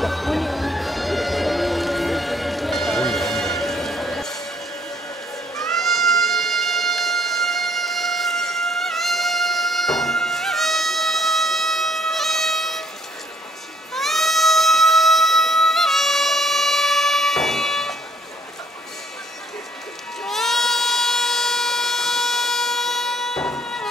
ここ